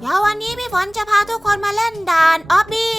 เดี๋ยววันนี้พี่ฝนจะพาทุกคนมาเล่นด่านออบบี้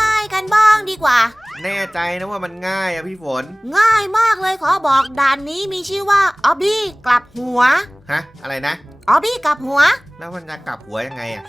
ง่าย ๆ กันบ้างดีกว่า แน่ใจนะว่ามันง่ายอะพี่ฝน ง่ายมากเลยขอบอกด่านนี้มีชื่อว่าออบบี้กลับหัวฮะ อะไรนะ ออบบี้กลับหัว แล้วมันจะกลับหัวยังไงอะ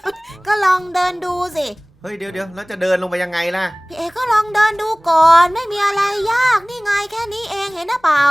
ก็ลองเดินดูสิ เฮ้ยเดี๋ยวเดี๋ยวแล้วจะเดินลงไปยังไงล่ะ พี่เอกก็ลองเดินดูก่อน ไม่มีอะไรยากนี่ไงแค่นี้เองเห็นหรือเปล่า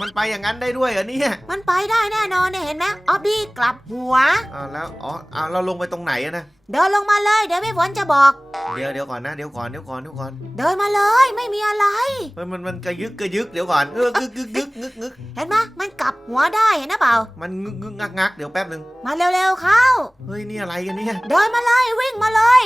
มันไปอย่างนั้นได้ด้วยเหรอเนี่ยมันไปได้แน่นอนเนี่ยเห็นไหมออบบี้กลับหัวอ้าวแล้วอ๋ออ้าวเราลงไปตรงไหนอะนะเดินลงมาเลยเดี๋ยวพี่ฝนจะบอก เดี๋ยวเดี๋ยวก่อนนะเดี๋ยวก่อนเดี๋ยวก่อนเดี๋ยวก่อนเดินมาเลยไม่มีอะไรเฮ้ยมันมันกระยึกกระยึกเดี๋ยวก่อนเออกึกกึกกึกงึกงึกเห็นไหมมันกลับหัวได้เห็นหรือเปล่า มันงึกงึกงักงักเดี๋ยวแป๊บหนึ่งมาเร็วๆเข้าเฮ้ยนี่อะไรกันเนี่ย เดินมาเลยวิ่งมาเลย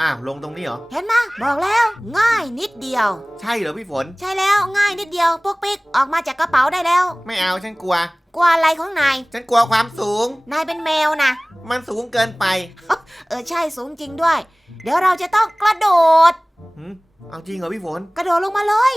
อ้าวลงตรงนี้เหรอ เห็นไหมบอกแล้ว ง่ายนิดเดียว ใช่เหรอพี่ฝน ใช่แล้วง่ายนิดเดียวปุ๊กปิ๊กออกมาจากกระเป๋าได้แล้ว ไม่เอาฉันกลัว กลัวอะไรของนาย ฉันกลัวความสูง นายเป็นแมวนะ มันสูงเกินไป เออใช่สูงจริงด้วย เดี๋ยวเราจะต้องกระโดด หืมเอาจริงเหรอพี่ฝน กระโดดลงมาเลย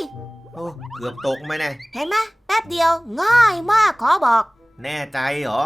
โอ้เกือบตกไหมเนี่ยเห็นไหมแป๊บเดียวง่ายมากขอบอก แน่ใจเหรอ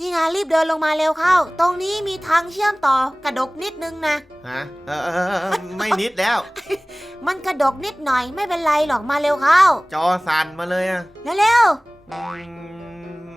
นี่ไงรีบเดินลงมาเร็วเข้า ตรงนี้มีทางเชื่อมต่อกระดกนิดนึงนะ ฮะเออเออเออเออไม่นิดแล้ว มันกระดกนิดหน่อยไม่เป็นไรหรอกมาเร็วเข้า จอสั่นมาเลยอะเร็วอื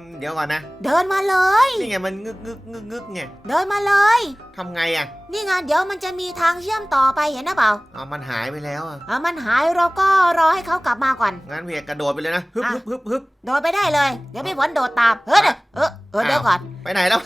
มเดี๋ยวก่อนนะๆเดินมาเลย นี่ไงมันงึกงึกงึกงึกไง เดินมาเลย ทำไงอะนี่ไงเดี๋ยวมันจะมีทางเชื่อมต่อไปเห็นนะเปล่าเอามันหายไปแล้วอะอะมันหายเราก็รอให้เขากลับมาก่อน งั้นเพียกระโดดไปเลยนะฮึบอะฮึบฮึบฮึบโดดไปได้เลย เดี๋ยวพี่ฝนโดดตามเฮ้ยเดี๋ยวเออเออเดี๋ยวก่อน ไปไหนแล้ว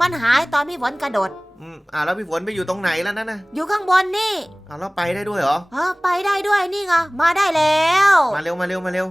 มันหายตอนพี่ฝนกระโดด อืมอ่าแล้วพี่ฝนไปอยู่ตรงไหนแล้วนั่นน่ะอยู่ข้างบนนี่อ่าแล้วไปได้ด้วยเหรอเออไปได้ด้วยนี่ไงมาได้แล้ว มาเร็วมาเร็วมาเร็ว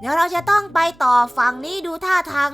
เดี๋ยวเราจะต้องไปต่อฝั่งนี้ดูท่าทาง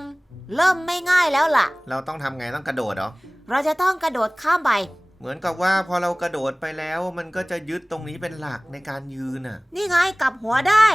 เริ่มไม่ง่ายแล้วล่ะ เราต้องทำไงต้องกระโดดเหรอ เราจะต้องกระโดดข้ามไป เหมือนกับว่าพอเรากระโดดไปแล้ว มันก็จะยึดตรงนี้เป็นหลักในการยืนอะ นี่ไงกลับหัวได้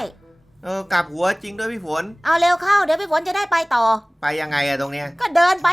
เออกลับหัวจริงด้วยพี่ฝน เอาเร็วเข้าเดี๋ยวพี่ฝนจะได้ไปต่อ ไปยังไงอะตรงเนี้ย ก็เดินไป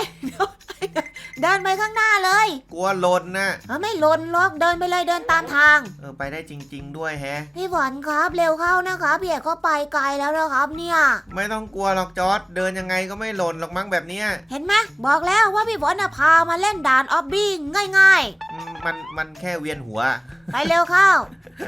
เดินไปข้างหน้าเลยกลัวหล่นนะเออไม่หล่นหรอกเดินไปเลยเดินตามทาง เออไปได้จริง ๆ ด้วยแฮะ พี่ฝนครับเร็วเข้านะครับพี่เอกก็ไปไกลแล้วนะครับเนี่ย ไม่ต้องกลัวหรอกจอร์ดเดินยังไงก็ไม่หล่นหรอกมั้งแบบเนี้ยเห็นไหมบอกแล้วว่าพี่ฝนน่ะพามาเล่นด่านออบบี้ง่าย อืมมันมันแค่เวียนหัว ๆ ไปเร็วเข้า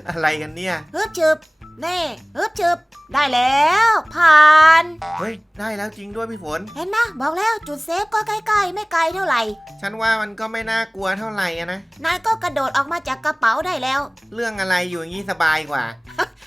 อะไรกันเนี่ย ฮึบฉึบ นี่ฮึบฉึบได้แล้ว ผ่าน เฮ้ย ได้แล้วจริงด้วยพี่ฝน เห็นไหมบอกแล้วจุดเซฟก็ใกล้ๆ ไม่ไกลเท่าไหร่ ฉันว่ามันก็ไม่น่ากลัวเท่าไหร่อะนะ นายก็กระโดดออกมาจากกระเป๋าได้แล้ว เรื่องอะไรอยู่อย่างนี้สบายกว่า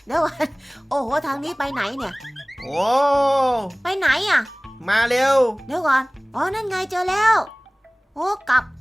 เดี๋ยวก่อนโอ้โห ทางนี้ไปไหนเนี่ย โอ้ ไปไหนอะ มาเร็ว เดี๋ยวก่อน อ๋อ นั่นไงเจอแล้วโอ้กลับ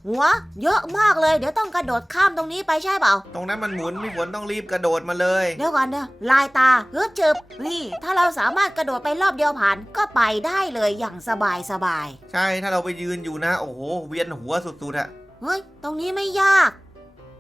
หัว เยอะมากเลย เดี๋ยวต้องกระโดดข้ามตรงนี้ไปใช่เปล่า ตรงนั้นมันหมุนพี่ฝนต้องรีบกระโดดมาเลย เดี๋ยวก่อนเดี๋ยวลายตาฮึบฉึบนี่ ถ้าเราสามารถกระโดดไปรอบเดียวผ่านก็ไปได้เลยอย่างสบายสบายใช่ถ้าเราไปยืนอยู่นะ โอ้โหเวียนหัวสุดๆอะเฮ้ย ตรงนี้ไม่ยาก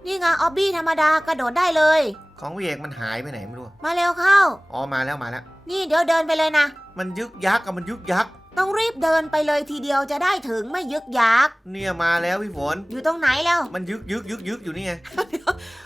นี่ไงออบบี้ธรรมดากระโดดได้เลย ของพี่เอกมันหายไปไหนไม่รู้มาเร็วเข้า อ๋อมาแล้วมาแล้ว นี่เดี๋ยวเดินไปเลยนะ มันยึกยักอะมันยึกยัก ต้องรีบเดินไปเลยทีเดียวจะได้ถึงไม่ยึกยัก เนี่ยมาแล้วพี่ฝน อยู่ตรงไหนแล้ว มันยึกยึกยึกยึกอยู่นี่ไง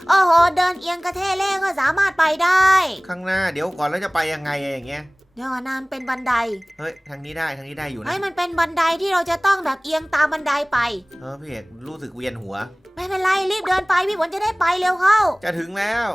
โอ้โห เดินเอียงกระเทเล่ก็สามารถไปได้ ข้างหน้าเดี๋ยวก่อนแล้วจะไปยังไงอะอย่างเงี้ย เดี๋ยวก่อนนะมันเป็นบันไดเฮ้ยทางนี้ได้ทางนี้ได้อยู่นะเฮ้ยมันเป็นบันไดที่เราจะต้องแบบเอียงตามบันไดไป เออพี่เอกรู้สึกเวียนหัว ไม่เป็นไรรีบเดินไปพี่ฝนจะได้ไปเร็วเข้า จะถึงแล้ว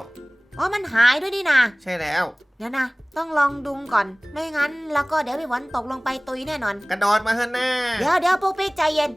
อ๋อมันหายด้วยนี่นะใช่แล้ว เดี๋ยวนะ ต้องลองดุงก่อน ไม่งั้นแล้วก็เดี๋ยวพี่ฝนตกลงไปตุยแน่นอน กระโดดมาเถอะหน้า เดี๋ยวเดี๋ยวปุ๊กปิ๊กใจเย็น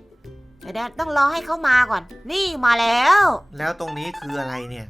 เดี๋ยวเดี๋ยวต้องรอให้เขามาก่อน นี่มาแล้ว แล้วตรงนี้คืออะไรเนี่ย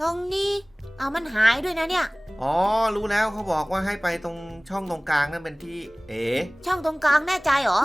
ตรงนี้ เอามันหายด้วยนะเนี่ย อ๋อ รู้แล้วเขาบอกว่าให้ไปตรงช่องตรงกลางนั่นเป็นที่ เอ๋ช่องตรงกลางแน่ใจเหรอ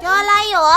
เจออะไรเหรอ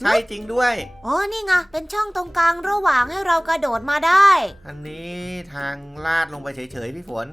ใช่จริงด้วย อ๋อนี่ไงเป็นช่องตรงกลางระหว่างให้เรากระโดดมาได้อันนี้ทางลาดลงไปเฉยๆพี่ฝน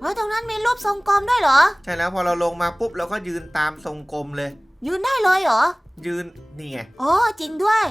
เฮ้ยตรงนั้นมีรูปทรงกลมด้วยเหรอ ใช่แล้วพอเราลงมาปุ๊บเราก็ยืนตามทรงกลมเลย ยืนได้เลยเหรอ ยืนนี่ไง อ๋อจริงด้วย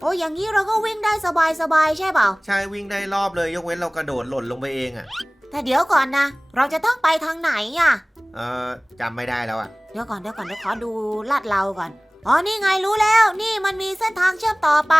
โอ้อย่างนี้เราก็วิ่งได้สบายสบายๆใช่เปล่า ใช่วิ่งได้รอบเลยยกเว้นเรากระโดดหล่นลงไปเองอะ่ะแต่เดี๋ยวก่อนนะ เราจะต้องไปทางไหนอะ เออจำไม่ได้แล้วอะ่ะ เดี๋ยวก่อนเดี๋ยวก่อนเดี๋ยวขอดูลาดเราก่อน อ๋อนี่ไงรู้แล้วนี่มันมีเส้นทางเชื่อมต่อไป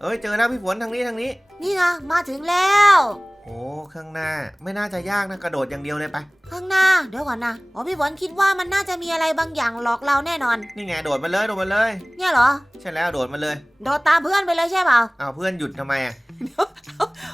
เอ้ยเจอแล้วพี่ฝนทางนี้ทางนี้ นี่ไงมาถึงแล้ว โอ้ข้างหน้าไม่น่าจะยากนะกระโดดอย่างเดียวเลยไป ข้างหน้าเดี๋ยวก่อนนะอ๋อพี่ฝนคิดว่ามันน่าจะมีอะไรบางอย่างหลอกเราแน่นอน นี่ไงโดดมาเลยโดดมาเลย เนี่ยเหรอ ใช่แล้วโดดมาเลย โดดตามเพื่อนไปเลยใช่เปล่าอ้าวเพื่อนหยุดทำไมอะ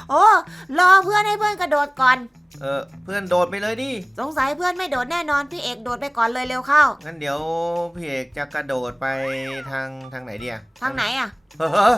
โอ้รอเพื่อนให้เพื่อนกระโดดก่อน เออเพื่อนโดดไปเลยดิสงสัยเพื่อนไม่โดดแน่นอนพี่เอกโดดไปก่อนเลยเร็วเข้า งั้นเดี๋ยวพี่เอกจะกระโดดไปทางทางไหนดีอะทางไหนอะเฮ้อเฮ้อ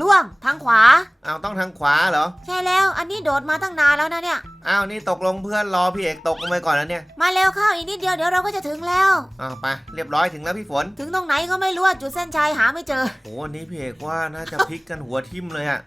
ล่วงทางขวา เอาต้องทางขวาเหรอ ใช่แล้ว อันนี้โดดมาตั้งนานแล้วนะเนี่ย อ้าวนี่ตกลงเพื่อนรอพี่เอกตกลงไปก่อนแล้วเนี่ย มาเร็วเข้าอีกนิดเดียวเดี๋ยวเราก็จะถึงแล้วอ้าวไปเรียบร้อยถึงแล้วพี่ฝน ถึงตรงไหนก็ไม่รู้อะจุดเส้นชัยหาไม่เจอโอ้วันนี้พี่เอกว่าน่าจะพลิกกันหัวทิ่มเลยอะ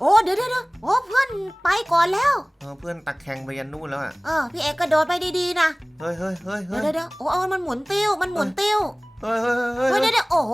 โอ้เดี๋ยวเดี๋ยวเดี๋ยวโอ้เพื่อนไปก่อนแล้ว เออเพื่อนตะแคงไปยันนู่นแล้วอะเออพี่เอกกระโดดไปดีๆนะ เฮ้ยเฮ้ยเฮ้ยเดี๋เฮ้ยวยเดี๋ยวเดี๋ยวโอ้เอามันหมุนติ้ว มันหมุนติ้วเฮ้ยเฮ้ยเฮ้ยเฮ้ยเฮ้ยเดี๋ยวเดี๋ยวโอ้โห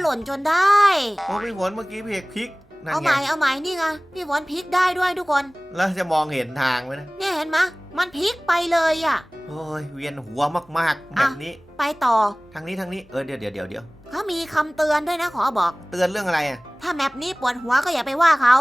หล่นจนได้โอ้พี่ฝนเมื่อกี้พี่เอกพลิกนั่นเอาใหไงม่เอาใหม่นี่ไงพี่ฝนพลิกได้ด้วยทุกคน แล้วจะมองเห็นทางไหมนะ เนี่ยเห็นไหมยมันพลิกไปเลยอะโอ้ยเวียนหัวมากๆแบบนี้ ไปต่อ ทางนี้ทางนี้ เออเดี๋ยวเดี๋ยวเดี๋ยวเดี๋ยวเขามีคำเตือนด้วยนะขอบอก เตือนเรื่องอะไรอะถ้าแมปนี้ปวดหัวก็อย่าไปว่าเขา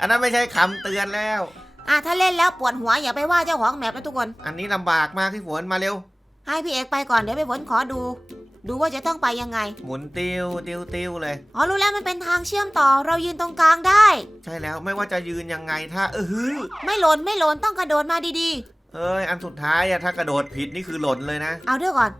อันนั้นไม่ใช่คำเตือนแล้ว อะถ้าเล่นแล้วปวดหัวอย่าไปว่าเจ้าของแมปนะทุกคน อันนี้ลำบากมากพี่ฝนมาเร็ว ให้พี่เอกไปก่อนเดี๋ยวพี่ฝนขอดู ดูว่าจะต้องไปยังไง หมุนติ้วติ้วติ้วเลย อ๋อรู้แล้วมันเป็นทางเชื่อมต่อเรายืนตรงกลางได้ ใช่แล้วไม่ว่าจะยืนยังไงถ้าเออหือไม่หล่นไม่หล่นต้องกระโดดมาดีเอ้ยอันสุดท้ายอะถ้ากระโดดผิดนี่คือหล่นเลยนะ ๆ เอาเดี๋ยวก่อน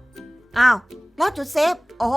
อ้าว แล้วจุดเซฟ โอ้โห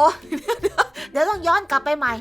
เดี๋ยวต้องย้อนกลับไปใหม่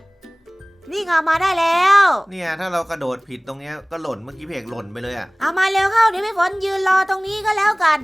นี่ไงมาได้แล้ว เนี่ยถ้าเรากระโดดผิดตรงเนี้ยก็หล่นเมื่อกี้เพกหล่นไปเลยอะเอามาเร็วเข้าเดี๋ยวพี่ฝนยืนรอตรงนี้ก็แล้วกัน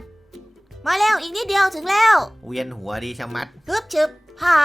มาเร็วอีกนิดเดียวถึงแล้วเวียนหัวดีชะมัดฮึบชึบผ่า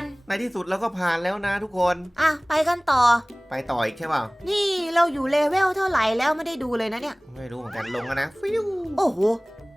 น ในที่สุดเราก็ผ่านแล้วนะทุกคนอะไปกันต่อ ไปต่ออีกใช่เปล่านี่เราอยู่เลเวลเท่าไหร่แล้วไม่ได้ดูเลยนะเนี่ย ไม่รู้เหมือนกันลงแล้วนะฟิวโอ้โห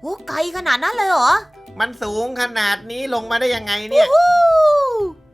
โหไกลขนาดนั้นเลยเหรอมันสูงขนาดนี้ลงมาได้ยังไงเนี่ยฮู้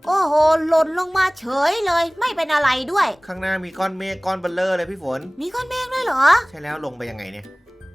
โอ้โหหล่นลงมาเฉยเลย ไม่เป็นอะไรด้วย ข้างหน้ามีก้อนเมฆก้อนเบลเลอร์เลยพี่ฝน มีก้อนเมฆด้วยเหรอ ใช่แล้วลงไปยังไงเนี่ย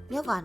เดี๋ยวก่อน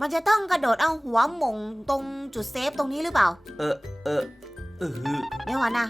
มันจะต้องกระโดดเอาหัวหม่งตรงจุดเซฟตรงนี้หรือเปล่า เออเออเออหือเดี๋ยวก่อนนะ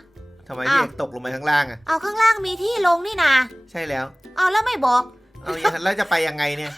ทำไมอ้าวพี่เอกตกลงไปข้างล่างอะเอาข้างล่างมีที่ลงนี่นา ใช่แล้ว เอาแล้วไม่บอก เอาอย่างนั้นแล้วจะไปยังไงเนี่ย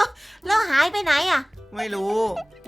แล้วหายไปไหนอะ ไม่รู้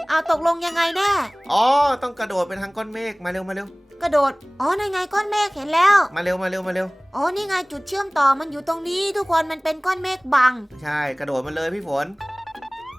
เอาตกลงยังไงแน่ อ๋อ ต้องกระโดดไปทางก้อนเมฆมาเร็วมาเร็ว กระโดด อ๋อในไงก้อนเมฆเห็นแล้ว มาเร็วมาเร็วมาเร็ว อ๋อนี่ไงจุดเชื่อมต่อมันอยู่ตรงนี้ ทุกคนมันเป็นก้อนเมฆบัง ใช่กระโดดมาเลยพี่ฝน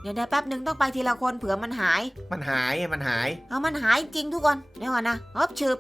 เดี๋ยวได้แป๊บหนึ่งต้องไปทีละคนเผื่อมันหาย มันหายมันหาย เอามันหายจริงทุกคนเดี๋ยวก่อนนะฮึบฉึบ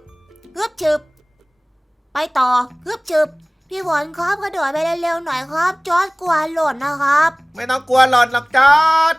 ฮึบฉึบ ไปต่อฮึบฉึบ พี่ฝนครับกระโดดไปเร็วๆหน่อยครับ จอร์ดกลัวหล่นนะครับ ไม่ต้องกลัวหล่นหรอกจอด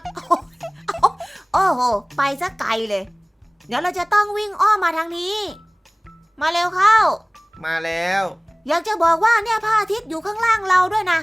โอ้โหไปซะไกลเลย เดี๋ยวเราจะต้องวิ่งอ้อมมาทางนี้ มาเร็วเข้า มาแล้ว อยากจะบอกว่าเนี่ยพระอาทิตย์อยู่ข้างล่างเราด้วยนะ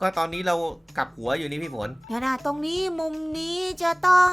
ก็ตอนนี้เรากลับหัวอยู่นี่พี่ฝน เดี๋ยวนะตรงนี้มุมนี้จะต้อง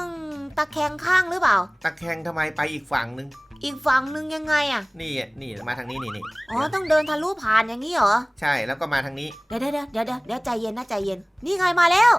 ตะแคงข้างหรือเปล่า ตะแคงทำไมไปอีกฝั่งนึง อีกฝั่งหนึ่งยังไงอะนี่อะนี่มาทางนี้นี่นี่อ๋อต้องเดินทะลุผ่านอย่างนี้เหรอ ใช่แล้วก็มาทางนี้ เดี๋ยวเดี๋ยวเดี๋ยวเดี๋ยวเดี๋ยวใจเย็นนะใจเย็น นี่ไงมาแล้ว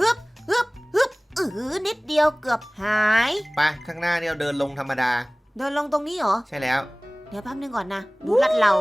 ฮึบฮึบฮึบอือนิดเดียวเกือบหาย ไปข้างหน้าเนี่ยเราเดินลงธรรมดา เดินลงตรงนี้เหรอ ใช่แล้ว เดี๋ยวแป๊บนึงก่อนนะ ดูลัดเรา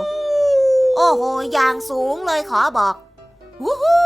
โอ้โห อย่างสูงเลยขอบอกวู้ฮู้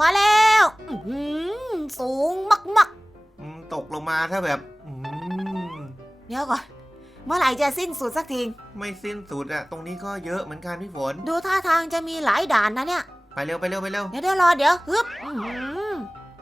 มาแล้วอื้อหือสูงมากอืมตกลงมาถ้าแบบอืมๆ เดี๋ยวก่อน เมื่อไหร่จะสิ้นสุดสักที ไม่สิ้นสุดอะตรงนี้ก็เยอะเหมือนกันพี่ฝน ดูท่าทางจะมีหลายด่านนะเนี่ย ไปเร็วไปเร็วไปเร็ว เดี๋ยวเดี๋ยวรอเดี๋ยวฮึบอื้อหือ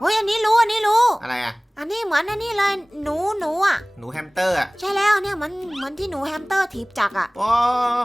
เฮ้ยอันนี้รู้อันนี้รู้ อะไรอะอันนี้เหมือนอันนี้เลยหนูหนูอะหนูแฮมสเตอร์อะใช่แล้วเนี่ยมันเหมือนที่หนูแฮมสเตอร์ถีบจักรอะโอ้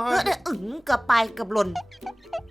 เอยอเดี๋ยวอึ๋งเกือบไปเกือบหล่น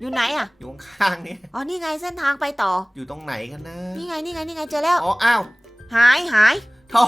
อยู่ไหนอะอยู่ข้างๆนี่อ๋อนี่ไงเส้นทางไปต่อ อยู่ตรงไหนกันนะนี่ไงนี่ไงนี่ไงเจอแล้ว อ๋ออ้าวหายหายโท่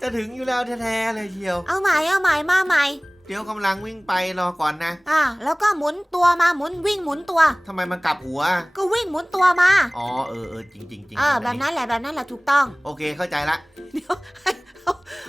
จะถึงอยู่แล้วแท้ๆเลยเชียว เอาใหม่เอาใหม่มาใหม่ เดี๋ยวกำลังวิ่งไปรอก่อนนะอะแล้วก็หมุนตัวมาหมุนวิ่งหมุนตัว ทำไมมันกลับหัว ก็วิ่งหมุนตัวมาอ๋อเออเออจริงจริงจริงเออแบบนั้นแหละแบบนั้นแหละถูกต้อง โอเคเข้าใจละ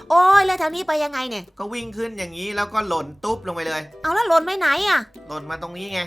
โอ้ยแล้วแถวนี้ไปยังไงเนี่ย ก็วิ่งขึ้นอย่างนี้แล้วก็หล่นตุ๊บลงไปเลย เอาแล้วหล่นไปไหนอะหล่นมาตรงนี้ไง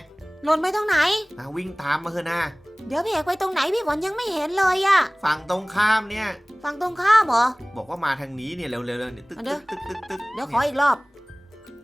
หล่นไปตรงไหนอะวิ่งตามมาเถอะนะเดี๋ยวพี่เอกไปตรงไหนพี่ฝนยังไม่เห็นเลยอะฝั่งตรงข้ามเนี่ย ฝั่งตรงข้ามเหรอบอกว่ามาทางนี้เนี่ยเร็วๆเร็วเนี่ยตึกเอาเด้ตึอกตึกตึกตึกเดี๋ยวขออีกรอบ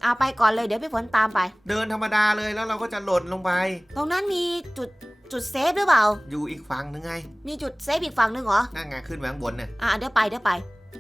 เอาไปก่อนเลยเดี๋ยวพี่ฝนตามไป เดินธรรมดาเลยแล้วเราก็จะหล่นลงไป ตรงนั้นมีจุดจุดเซฟหรือเปล่า อยู่อีกฝั่งนึงไง มีจุดเซฟอีกฝั่งหนึ่งเหรอ นั่นไงขึ้นไปข้างบนเนี่ยอะเดี๋ยวไปเดี๋ยวไป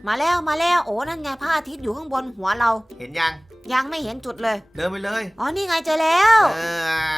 มาแล้วมาแล้วโอ้นั่นไงพระอาทิตย์อยู่ข้างบนหัวเรา เห็นยัง ยังไม่เห็นจุดเลย เดินไปเลยอ๋อนี่ไงเจอแล้ว เอ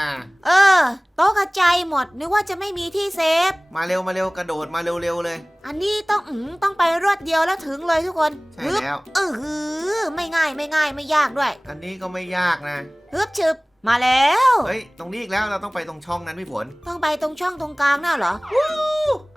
อเออ โต๊ะกระจายหมดนึกว่าจะไม่มีที่เซฟ มาเร็วมาเร็วกระโดดมาเร็วๆเลย อันนี้ต้องอืมต้องไปรวดเดียวแล้วถึงเลยทุกคนใช่ฮึบแล้ว เออหือไม่ง่ายไม่ง่ายไม่ยากด้วยอันนี้ก็ไม่ยากนะฮึบชึบมาแล้ว เฮ้ยตรงนี้อีกแล้วเราต้องไปตรงช่องนั้นพี่ฝนต้องไปตรงช่องตรงกลางน่ะเหรอ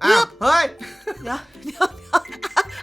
อ้าวเฮ้ย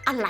อะไร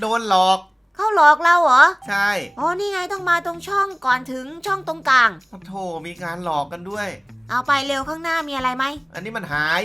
โดนหลอก เขาหลอกเราเหรอ ใช่อ๋อนี่ไงต้องมาตรงช่องก่อนถึงช่องตรงกลาง โอ้โถมีการหลอกกันด้วย เอาไปเร็วข้างหน้ามีอะไรไหม อันนี้มันหาย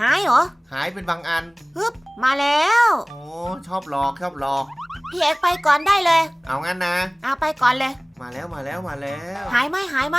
หายเหรอ หายเป็นบางอัน ฮึบ มาแล้ว โอ้ชอบหลอกชอบหลอก พี่เอกไปก่อนได้เลย เอางั้นนะ เอาไปก่อนเลย มาแล้วมาแล้วมาแล้ว หายไหมหายไหม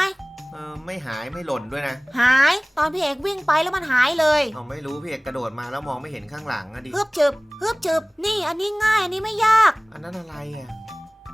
เออไม่หายไม่หล่นด้วยนะหายตอนพี่เอกวิ่งไปแล้วมันหายเลยเอาไม่รู้พี่เอกกระโดดมาแล้วมองไม่เห็นข้างหลังอะดิฮึบฉึบฮึบฉึบนี่อันนี้ง่ายอันนี้ไม่ยาก อันนั้นอะไรอะ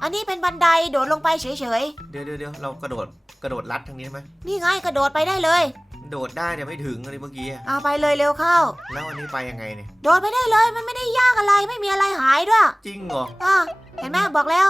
อันนี้เป็นบันไดโดดลงไปเฉยเดี๋ยวเดี๋ยวเดี๋ยวเรากระโดดกระโดดลัดทางนี้ได้ไหมๆนี่ไงกระโดดไปได้เลย โดดได้แต่ไม่ถึงอะไรเมื่อกี้อะเอาไปเลยเร็วเข้า แล้วอันนี้ไปยังไงเนี่ยโดดไปได้เลยมันไม่ได้ยากอะไรไม่มีอะไรหายด้วยจริงเหรออะเห็นไหมบอกแล้ว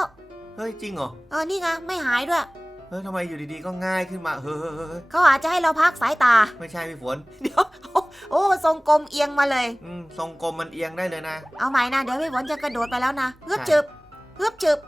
เฮ้ยจริงเหรอเออนี่ไงไม่หายด้วย เฮ้ยทำไมอยู่ดีๆก็ง่ายขึ้นมาเฮ้ยเฮ้ยเฮ้ยเฮ้ยเขาอาจจะให้เราพักสายตา ไม่ใช่พี่ฝนเดี๋ยว โอ้ทรงกลมเอียงมาเลย อืมทรงกลมมันเอียงได้เลยนะ เอาใหม่นะ เดี๋ยวพี่ฝนจะกระโดดไปแล้วนะฮึบใช่ฉึบฮึบฉึบ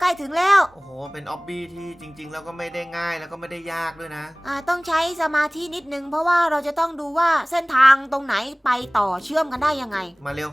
ใกล้ถึงแล้ว โอ้โห เป็นออบบี้ที่จริง ๆ แล้วก็ไม่ได้ง่ายแล้วก็ไม่ได้ยากด้วยนะ อ่า ต้องใช้สมาธินิดนึง เพราะว่าเราจะต้องดูว่าเส้นทางตรงไหนไปต่อเชื่อมกันได้ยังไง มาเร็ว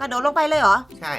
กระโดดลงไปเลยเหรอ ใช่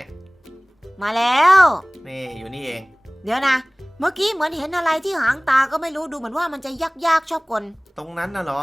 มาแล้ว นี่อยู่นี่เอง เดี๋ยวนะ เมื่อกี้เหมือนเห็นอะไรที่หางตาก็ไม่รู้ดูเหมือนว่ามันจะยากยากๆชอบกลตรงนั้นน่ะเหรอ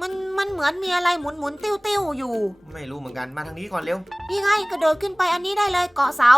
มันมันเหมือนมีอะไรหมุนหมุนติ้วติ้วๆอยู่ ไม่รู้เหมือนกันมาทางนี้ก่อนเร็วนี่ไงกระโดดขึ้นไปอันนี้ได้เลยเกาะเสา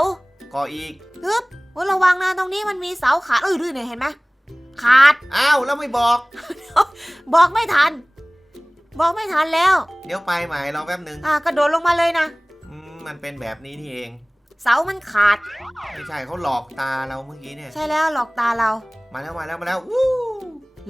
ก่ออีกฮึบโอ้ระวังนะตรงนี้มันมีเสาขาดเอ้ยดูเนี่ยเห็นไหมขาดอ้าวแล้วไม่บอก บอกไม่ทัน บอกไม่ทันแล้ว เดี๋ยวไปใหม่รอแป๊บหนึ่งอ่ากระโดดลงมาเลยนะอืมมันเป็นแบบนี้นี่เอง เสามันขาด ไม่ใช่เขาหลอกตาเราเมื่อกี้เนี่ย ใช่แล้วหลอกตาเรา มาแล้วมาแล้วมาแล้ววู้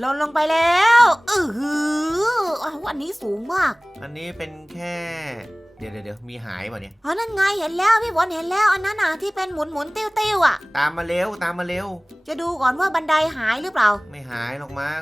หล่นลงไปแล้วอือหืออ้าวอันนี้สูงมากอันนี้เป็นแค่ เดี๋ยวเดี๋ยวเดี๋ยวมีหายป่ะเนี่ย อ๋อนั่นไงเห็นแล้วพี่บอลเห็นแล้วอันนั้นอะที่เป็นหมุนหมุนติ้วติ้วๆอะ ตามมาเร็วตามมาเร็ว จะดูก่อนว่าบันไดหายหรือเปล่าไม่หายหรอกมั้ง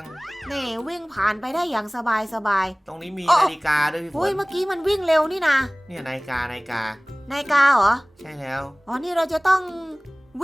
นี่วิ่งผ่านไปได้อย่างสบายสบาย ตรงนี้มีอ๋อนาฬิกาด้วยพี่ฝอุ้ยนเมื่อกี้มันวิ่งเร็วนี่นะ เนี่ยนาฬิกานาฬิกา นาฬิกาเหรอ ใช่แล้ว อ๋อ นี่เราจะต้อง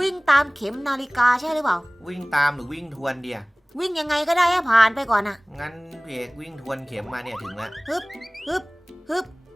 วิ่งตามเข็มนาฬิกาใช่หรือเปล่า วิ่งตามหรือวิ่งทวนเดียวิ่งยังไงก็ได้ให้ผ่านไปก่อนอะ งั้นพี่เอกวิ่งทวนเข็มมาเนี่ยถึงแล้วฮึบฮึบ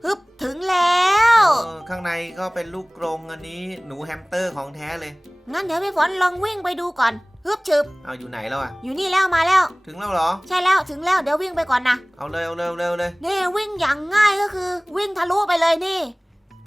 ฮึบถึงแล้ว เออข้างในก็เป็นลูกกรงอันนี้หนูแฮมสเตอร์ของแท้เลย งั้นเดี๋ยวพี่ฝนลองวิ่งไปดูก่อนฮึบฉึบเอาอยู่ไหนแล้วอะอยู่นี่แล้วมาแล้ว ถึงแล้วเหรอ ใช่แล้วถึงแล้วเดี๋ยววิ่งไปก่อนนะเอาเลยเอาเร็วเร็วเลย นี่วิ่งอย่างง่ายก็คือ วิ่งทะลุไปเลยนี่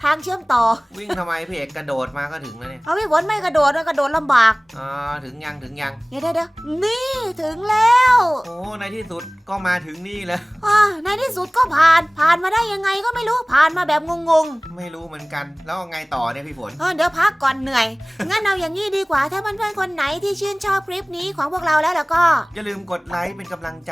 ทางเชื่อมต่อ วิ่งทำไมพี่เอกกระโดดมาก็ถึงแล้วเนี่ยเอาพี่ฝนไม่กระโดดนะกระโดดลำบากอ่าถึงยังถึงยัง เดี๋ยวเดี๋ยวเดี๋ยวนี่ถึงแล้วโอ้ในที่สุดก็มาถึงนี่แล้ว อ่าในที่สุดก็ผ่านผ่านมาได้ยังไงก็ไม่รู้ผ่านมาแบบงงไม่รู้เหมือนกัน แล้วเอาไงต่อเนี่ยพี่ฝน ๆเออเดี๋ยวพักก่อนเหนื่อย งั้นเอาอย่างนี้ดีกว่าถ้าเพื่อนๆคนไหนที่ชื่นชอบคลิปนี้ของพวกเราแล้วแล้วก็ อย่าลืมกดไลค์เป็นกำลังใจ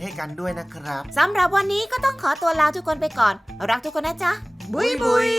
ให้กันด้วยนะครับ สำหรับวันนี้ก็ต้องขอตัวลาทุกคนไปก่อน รักทุกคนนะจ๊ะ บุยบุย